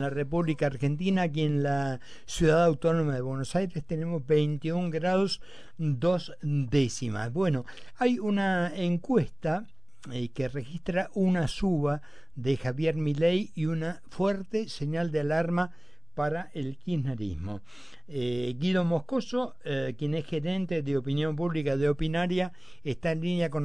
la República Argentina, aquí en la ciudad autónoma de Buenos Aires tenemos 21 grados dos décimas. Bueno, hay una encuesta eh, que registra una suba de Javier Milei y una fuerte señal de alarma para el kirchnerismo. Eh, Guido Moscoso, eh, quien es gerente de opinión pública de Opinaria, está en línea con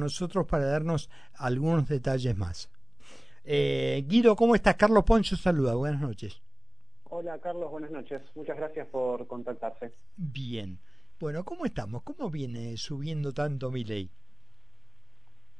nosotros para darnos algunos detalles más. Eh, Guido, ¿cómo estás? Carlos Poncho saluda, buenas noches. Hola Carlos, buenas noches. Muchas gracias por contactarse. Bien. Bueno, ¿cómo estamos? ¿Cómo viene subiendo tanto mi ley?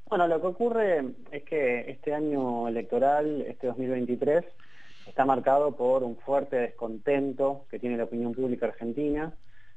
Bueno, lo que ocurre es que este año electoral, este 2023, está marcado por un fuerte descontento que tiene la opinión pública argentina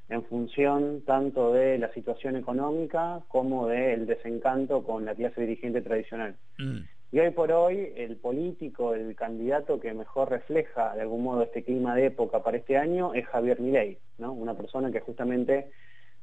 en función tanto de la situación económica como del desencanto con la clase dirigente tradicional. Mm. Y hoy por hoy el político, el candidato que mejor refleja de algún modo este clima de época para este año es Javier Milei, ¿no? una persona que justamente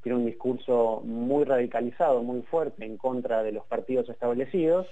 tiene un discurso muy radicalizado, muy fuerte en contra de los partidos establecidos.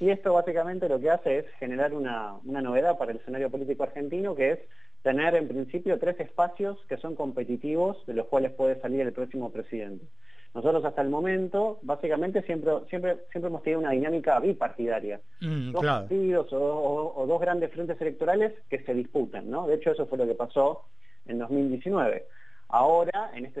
Y esto básicamente lo que hace es generar una, una novedad para el escenario político argentino, que es tener en principio tres espacios que son competitivos, de los cuales puede salir el próximo presidente. Nosotros hasta el momento, básicamente, siempre, siempre, siempre hemos tenido una dinámica bipartidaria. Mm, dos partidos o, dos grandes frentes electorales que se disputan, ¿no? De hecho, eso fue lo que pasó en 2019. Ahora, en este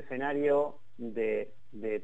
escenario de,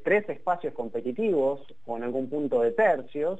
tres espacios competitivos, o en algún punto de tercios,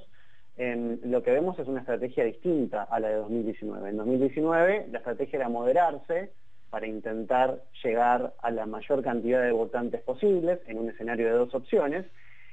lo que vemos es una estrategia distinta a la de 2019. En 2019 la estrategia era moderarse, para intentar llegar a la mayor cantidad de votantes posibles en un escenario de dos opciones.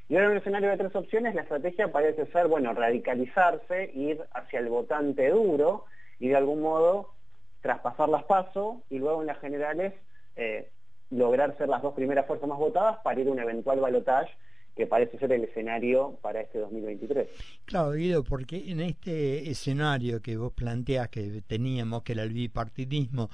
Y ahora en un escenario de tres opciones la estrategia parece ser, bueno, radicalizarse, ir hacia el votante duro y de algún modo traspasar las pasos y luego en las generales eh, lograr ser las dos primeras fuerzas más votadas para ir a un eventual balotaje que parece ser el escenario para este 2023. Claro, Guido, porque en este escenario que vos planteás que teníamos, que era el bipartidismo,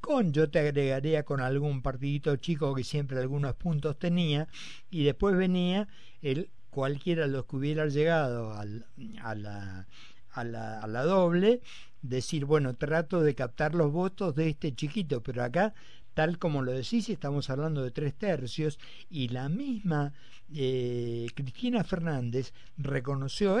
con yo te agregaría con algún partidito chico que siempre algunos puntos tenía y después venía el cualquiera de los que hubiera llegado al, a, la, a, la, a la doble decir bueno trato de captar los votos de este chiquito pero acá tal como lo decís, estamos hablando de tres tercios, y la misma eh, Cristina Fernández reconoció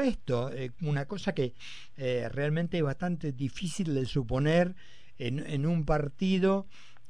esto, eh, una cosa que eh, realmente es bastante difícil de suponer en, un partido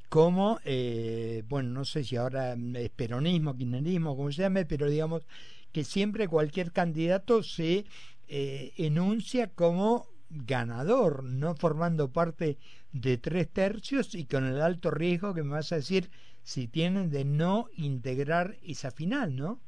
como, eh, bueno, no sé si ahora es peronismo, kirchnerismo, como se llame, pero digamos que siempre cualquier candidato se eh, enuncia como ganador, no formando parte de tres tercios y con el alto riesgo que me vas a decir si tienen de no integrar esa final, ¿no?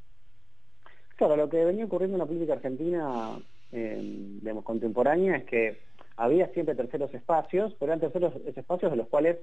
Claro, lo que venía ocurriendo en la política argentina, eh, digamos, contemporánea es que había siempre terceros espacios, pero eran terceros espacios de los cuales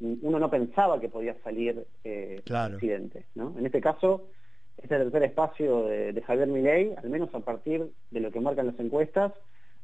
uno no pensaba que podía salir eh, presidente. ¿no? En este caso, este tercer espacio de, Javier Milei, al menos a partir de lo que marcan las encuestas,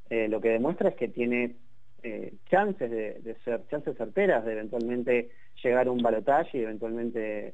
eh, lo que demuestra es que tiene eh, chances de, ser, chances certeras de eventualmente llegar a un balotaje y eventualmente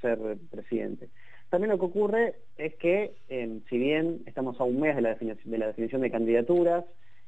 ser presidente. También lo que ocurre es que, si bien estamos a un mes de la, de la definición de candidaturas,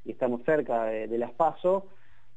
y estamos cerca de, las PASO,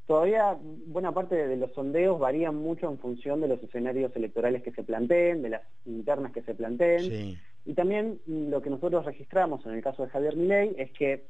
todavía buena parte de los sondeos varían mucho en función de los escenarios electorales que se planteen, de las internas que se planteen. Y también lo que nosotros registramos en el caso de Javier Milei es que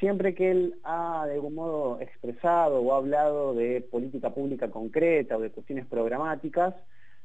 siempre que él ha de algún modo expresado o hablado de política pública concreta o de cuestiones programáticas,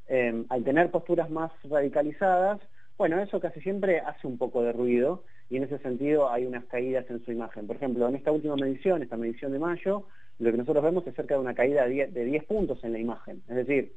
eh, al tener posturas más radicalizadas, bueno, eso casi siempre hace un poco de ruido y en ese sentido hay unas caídas en su imagen. Por ejemplo, en esta última medición, esta medición de mayo, lo que nosotros vemos es cerca de una caída de 10, puntos en la imagen. Es decir,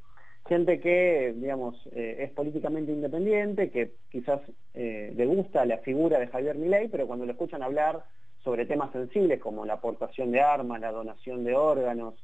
gente que, digamos, eh, es políticamente independiente, que quizás eh, le gusta la figura de Javier Milei, pero cuando lo escuchan hablar sobre temas sensibles como la aportación de armas, la donación de órganos,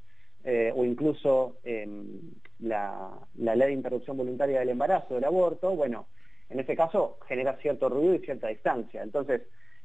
eh, o incluso em, la, la ley de interrupción voluntaria del embarazo, del aborto, bueno, en este caso genera cierto ruido y cierta distancia. Entonces,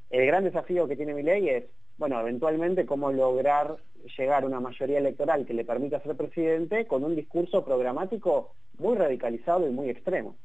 el gran desafío que tiene mi ley es, bueno, eventualmente cómo lograr llegar a una mayoría electoral que le permita ser presidente con un discurso programático muy radicalizado y muy extremo.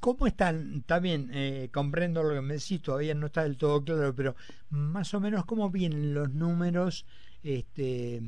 ¿Cómo están? También eh, comprendo lo que me decís, todavía no está del todo claro, pero más o menos cómo vienen los números este,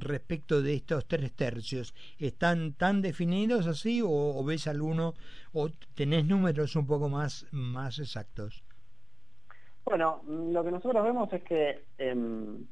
respecto de estos tres tercios? ¿Están tan definidos así o, ves alguno o tenés números un poco más, más exactos? Bueno, lo que nosotros vemos es que em,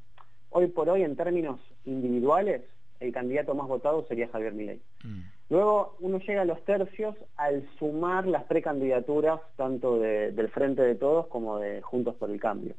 hoy por hoy en términos individuales el candidato más votado sería Javier Milei. Mm. Luego uno llega a los tercios al sumar las precandidaturas tanto del Frente de Todos como de Juntos por el Cambio.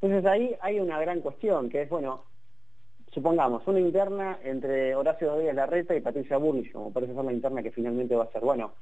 Entonces ahí hay una gran cuestión, que es, bueno, supongamos, una interna entre Horacio Díaz Larreta y Patricia Burlich, como parece ser la interna que finalmente va a ser. Bueno,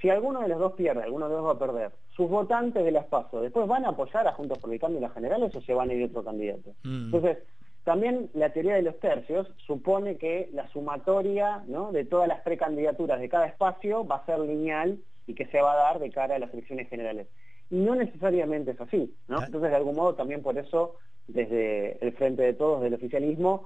si alguno de los dos pierde, alguno de los dos va a perder, sus votantes de las PASO, ¿después van a apoyar a Juntos por el Cambio en las generales o se van a ir otro candidato? Mm. Entonces, también la teoría de los tercios supone que la sumatoria de todas las precandidaturas de cada espacio va a ser lineal y que se va a dar de cara a las elecciones generales. Y no necesariamente es así, ¿no? Entonces, de algún modo, también por eso, desde el Frente de Todos, del oficialismo,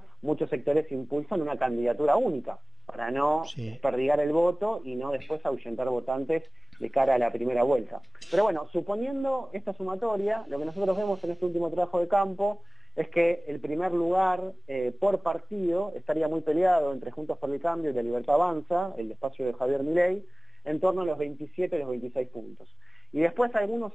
muchos sectores impulsan una candidatura única, para no perdigar el voto y no después ahuyentar votantes de cara a la primera vuelta. Pero bueno, suponiendo esta sumatoria, lo que nosotros vemos en este último trabajo de campo es que el primer lugar eh, por partido estaría muy peleado entre Juntos por el Cambio y de Libertad Avanza, el espacio de Javier Milei, en torno a los 27 y los 26 puntos. Y después algunos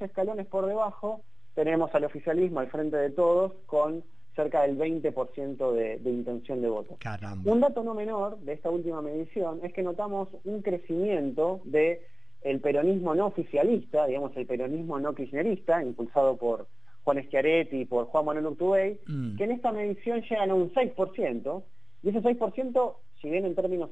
escalones por debajo tenemos al oficialismo al frente de todos con cerca del 20% de, de, intención de voto. Un dato no menor de esta última medición es que notamos un crecimiento de el peronismo no oficialista, digamos el peronismo no kirchnerista, impulsado por Juan Schiaretti y por Juan Manuel Urtubey, mm. que en esta medición llegan a un 6%, y ese 6%, si bien en términos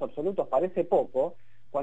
absolutos parece poco,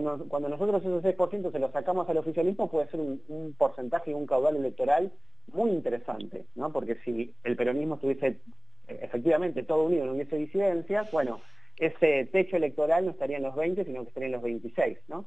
cuando, nosotros ese 6% se lo sacamos al oficialismo puede ser un, porcentaje y un caudal electoral muy interesante, ¿no? Porque si el peronismo estuviese eh, efectivamente todo unido, no hubiese disidencias, bueno, ese techo electoral no estaría en los 20, sino que estaría en los 26, ¿no?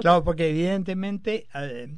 claro, porque evidentemente eh,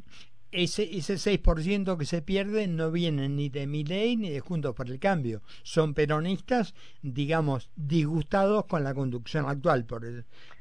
ese, ese 6% que se pierde no viene ni de Milei ni de Juntos por el Cambio. Son peronistas, digamos, disgustados con la conducción actual, por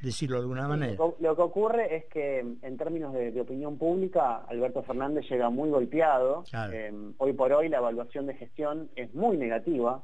decirlo de alguna manera. Lo, que ocurre es que en términos de, opinión pública, Alberto Fernández llega muy golpeado. Eh, hoy por hoy la evaluación de gestión es muy negativa.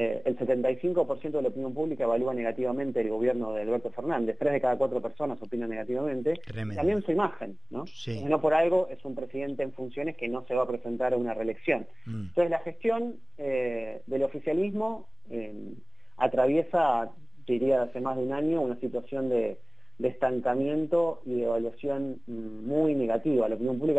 Eh, el 75% de la opinión pública evalúa negativamente el gobierno de Alberto Fernández, tres de cada cuatro personas opinan negativamente, también su imagen, ¿no? No por algo es un presidente en funciones que no se va a presentar a una reelección. Mm. Entonces la gestión eh, del oficialismo eh, atraviesa, diría hace más de un año, una situación de, de estancamiento y de evaluación mm, muy negativa, la opinión pública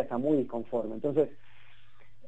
está muy disconforme. Entonces,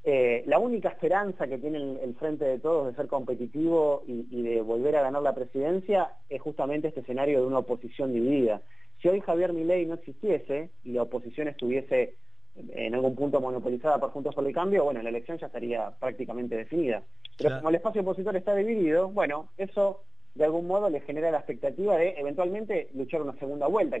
eh, la única esperanza que tiene el, Frente de Todos de ser competitivo y, de volver a ganar la presidencia es justamente este escenario de una oposición dividida. Si hoy Javier Milei no existiese y la oposición estuviese en algún punto monopolizada por Juntos por el Cambio, bueno, la elección ya estaría prácticamente definida. Pero como el espacio opositor está dividido, bueno, eso de algún modo le genera la expectativa de eventualmente luchar una segunda vuelta,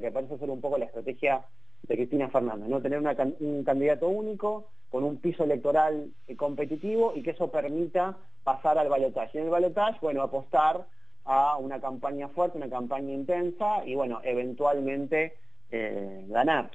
que parece ser un poco la estrategia de Cristina Fernández, ¿no? Tener un candidato único con un piso electoral eh, competitivo y que eso permita pasar al balotaje. Y en el balotaje, bueno, apostar a una campaña fuerte, una campaña intensa y, bueno, eventualmente eh, ganar.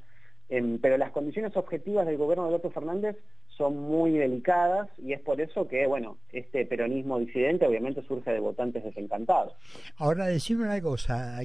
Em, pero las condiciones objetivas del gobierno de Alberto Fernández son muy delicadas y es por eso que, bueno, este peronismo disidente obviamente surge de votantes desencantados. Ahora, decime una cosa,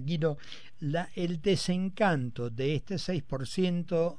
la, el desencanto de este 6%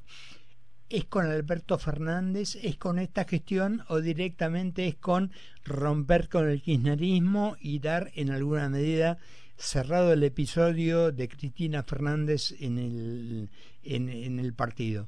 es con Alberto Fernández, es con esta gestión o directamente es con romper con el kirchnerismo y dar en alguna medida cerrado el episodio de Cristina Fernández en el, en, el partido?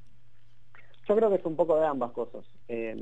Yo creo que es un poco de ambas cosas. Eh,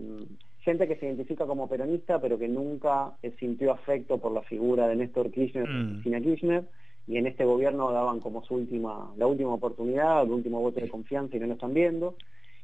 gente que se identifica como peronista, pero que nunca sintió afecto por la figura de Néstor Kirchner y mm. Cristina Kirchner, y en este gobierno daban como su última, la última oportunidad, el último voto de confianza y no lo están viendo.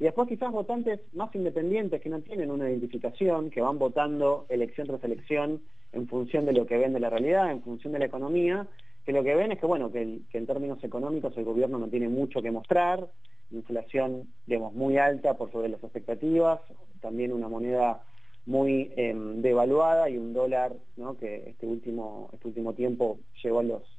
Y después quizás votantes más independientes que no tienen una identificación, que van votando elección tras elección en función de lo que ven de la realidad, en función de la economía, que lo que ven es que, bueno, que, en términos económicos el gobierno no tiene mucho que mostrar, inflación, digamos, muy alta por sobre las expectativas, también una moneda muy em, devaluada y un dólar ¿no? que este último, este último tiempo llegó a los,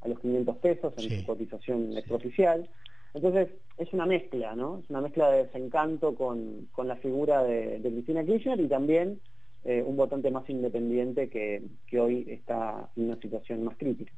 a los 500 pesos en su cotización extraoficial. Entonces, es una mezcla, ¿no? Es una mezcla de desencanto con, con la figura de, de Cristina Kirchner y también eh, un votante más independiente que, que hoy está en una situación más crítica.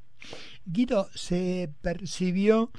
Guido, se percibió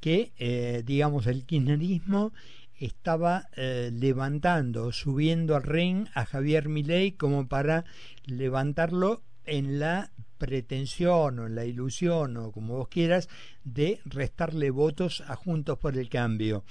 que, eh, digamos, el kirchnerismo estaba eh, levantando, subiendo al ring a Javier Milei como para levantarlo en la pretensión o en la ilusión o como vos quieras de restarle votos a Juntos por el Cambio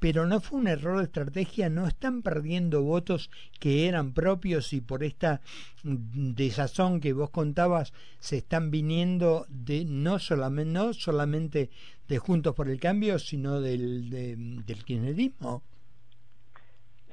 pero no fue un error de estrategia, no están perdiendo votos que eran propios y por esta desazón que vos contabas se están viniendo de no solamente no solamente de Juntos por el Cambio, sino del del kirchnerismo.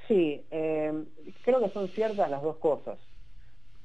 Sí, eh, creo que son ciertas las dos cosas.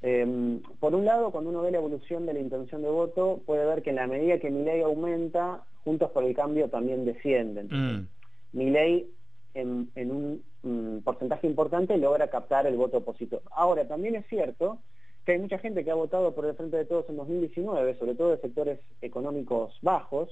Eh, por un lado, cuando uno ve la evolución de la intención de voto, puede ver que en la medida que mi ley aumenta, Juntos por el Cambio también desciende. Mm mi ley en, un mm, porcentaje importante logra captar el voto opositor. Ahora, también es cierto que hay mucha gente que ha votado por el Frente de Todos en 2019, sobre todo de sectores económicos bajos,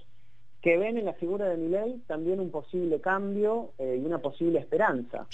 que ven en la figura de mi ley también un posible cambio eh, y una posible esperanza.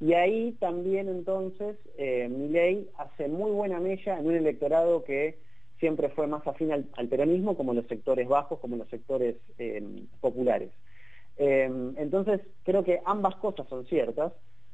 Y ahí también entonces eh, mi ley hace muy buena mella en un electorado que siempre fue más afín al, peronismo, como los sectores bajos, como los sectores eh, populares. Em, entonces, creo que ambas cosas son ciertas,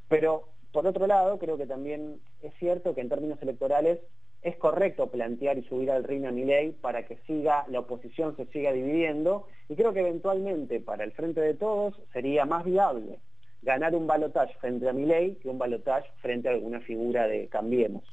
pero por otro lado, creo que también es cierto que en términos electorales es correcto plantear y subir al reino a ley para que siga la oposición se siga dividiendo y creo que eventualmente para el frente de todos sería más viable ganar un balotaje frente a ley que un balotaje frente a alguna figura de Cambiemos.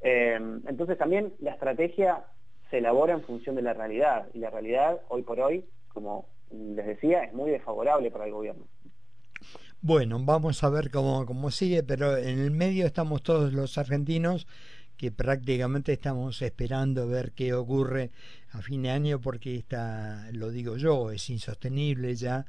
Em, entonces también la estrategia se elabora en función de la realidad y la realidad hoy por hoy, como les decía, es muy desfavorable para el gobierno. Bueno, vamos a ver cómo, cómo sigue, pero en el medio estamos todos los argentinos que prácticamente estamos esperando ver qué ocurre a fin de año porque está, lo digo yo, es insostenible ya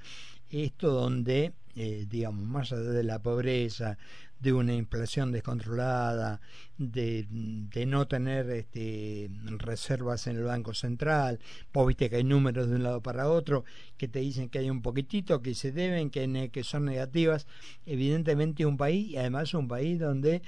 esto donde, eh, digamos, más allá de la pobreza, de una inflación descontrolada, de, de, no tener este, reservas en el Banco Central, vos viste que hay números de un lado para otro que te dicen que hay un poquitito, que se deben, que, que son negativas, evidentemente un país, y además un país donde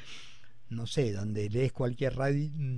no sé, donde lees cualquier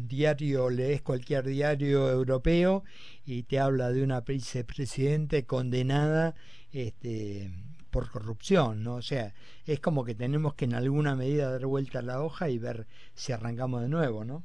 diario, lees cualquier diario europeo y te habla de una vicepresidente condenada este, por corrupción, ¿no? O sea, es como que tenemos que en alguna medida dar vuelta a la hoja y ver si arrancamos de nuevo, ¿no?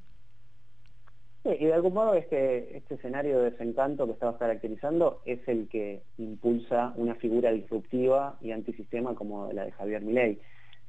Y de algún modo este, este escenario de desencanto que estabas caracterizando es el que impulsa una figura disruptiva y antisistema como la de Javier Milei.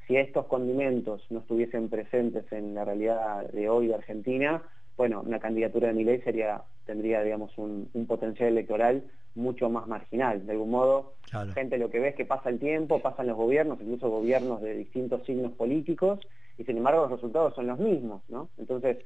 Si estos condimentos no estuviesen presentes en la realidad de hoy de Argentina, bueno, una candidatura de Milei sería, tendría, digamos, un, potencial electoral mucho más marginal. De algún modo, gente lo que ve es que pasa el tiempo, pasan los gobiernos, incluso gobiernos de distintos signos políticos, y sin embargo los resultados son los mismos, ¿no? Entonces,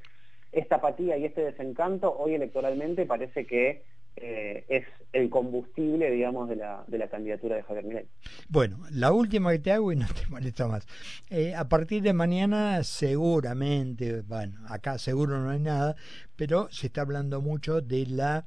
esta apatía y este desencanto hoy electoralmente parece que eh, es el combustible, digamos, de la, de la candidatura de Javier Milei. Bueno, la última que te hago y no te molesta más. Eh, a partir de mañana seguramente, bueno, acá seguro no hay nada, pero se está hablando mucho de la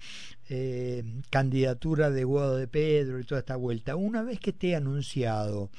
eh, candidatura de Guado de Pedro y toda esta vuelta. Una vez que esté anunciado,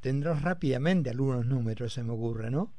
tendrás rápidamente algunos números, se me ocurre, ¿no?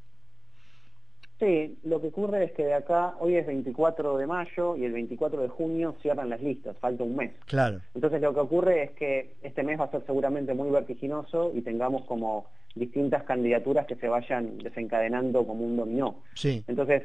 Sí, lo que ocurre es que de acá, hoy es 24 de mayo y el 24 de junio cierran las listas, falta un mes. Claro. Entonces lo que ocurre es que este mes va a ser seguramente muy vertiginoso y tengamos como distintas candidaturas que se vayan desencadenando como un dominó. Sí. Entonces,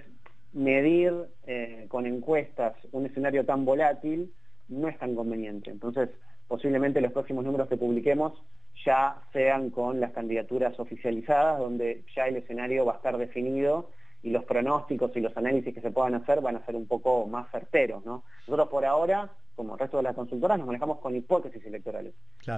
medir eh, con encuestas un escenario tan volátil no es tan conveniente. Entonces, posiblemente los próximos números que publiquemos ya sean con las candidaturas oficializadas, donde ya el escenario va a estar definido y los pronósticos y los análisis que se puedan hacer van a ser un poco más certeros, ¿no? Nosotros por ahora, como el resto de las consultoras, nos manejamos con hipótesis electorales,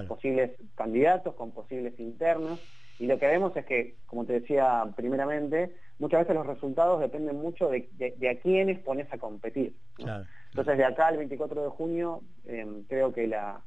posibles candidatos, con posibles internos, y lo que vemos es que, como te decía primeramente, muchas veces los resultados dependen mucho de, a quiénes pones a competir. Entonces, de acá al 24 de junio, em, creo que la,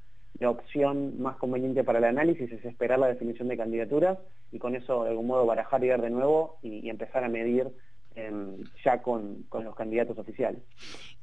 opción más conveniente para el análisis es esperar la definición de candidaturas y con eso de algún modo barajar y ver de nuevo y empezar a medir ya con, los candidatos oficiales.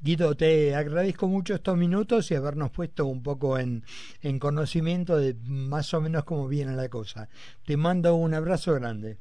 Guido, te agradezco mucho estos minutos y habernos puesto un poco en, en conocimiento de más o menos cómo viene la cosa. Te mando un abrazo grande.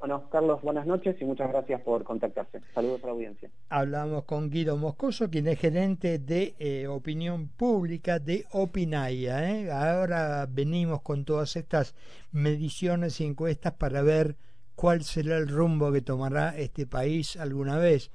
Bueno, Carlos, buenas noches y muchas gracias por contactarse. Saludos a la audiencia. Hablamos con Guido Moscoso, quien es gerente de eh, opinión pública de Opinaya. ¿eh? Ahora venimos con todas estas mediciones y encuestas para ver cuál será el rumbo que tomará este país alguna vez.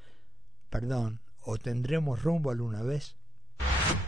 Perdón, ¿o tendremos rumbo alguna vez?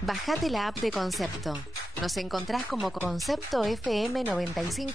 Bajate la app de Concepto. Nos encontrás como Concepto FM 95.